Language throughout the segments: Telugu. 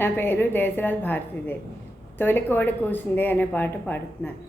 నా పేరు దేశరాజ్ భారతీదేవి. తొలి కోడి కూసింది అనే పాట పాడుతున్నాను.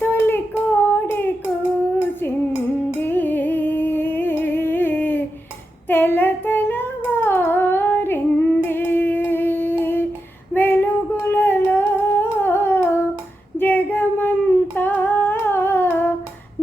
తొలి కోడి కూసింది తెల తెలవారింది వెలుగులలో జగమంతా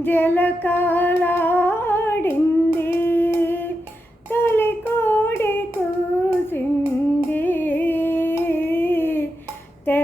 జలకాలా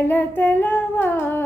తెల తెలవారింది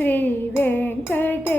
శ్రీ వెంకటేశుని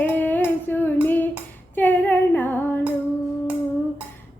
చరణాలు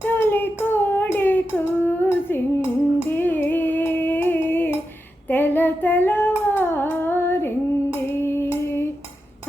తొలి కోడి కూసింది. తెల తెలవారింది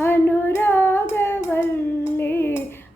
అనురాగవల్లి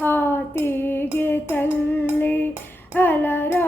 ఆ తీగె తల్లి అలరా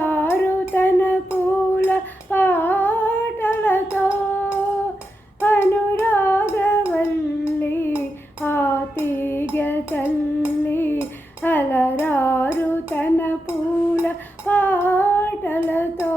తలరారు తన పూల పాటలతో.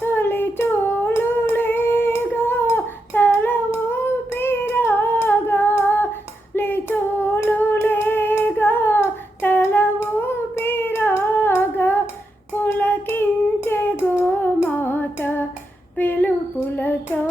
తొలి చూలులేగా తల ఊపిరాగా లిచోలులేగా తల ఊపిరాగా పులకించే గోమాత పిలుపులతో.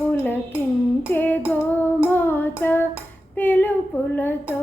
పులకించే గోమాత పిలుపులతో.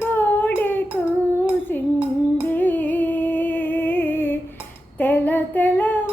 కోడి కూసింది. తెల తెలవారింది.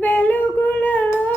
వెలుగులలో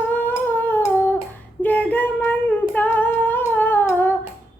జగమంతా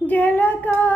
జలకాలాడింది.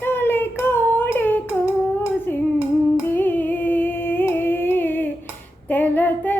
తొలి కోడి కూసింది. తెల తెల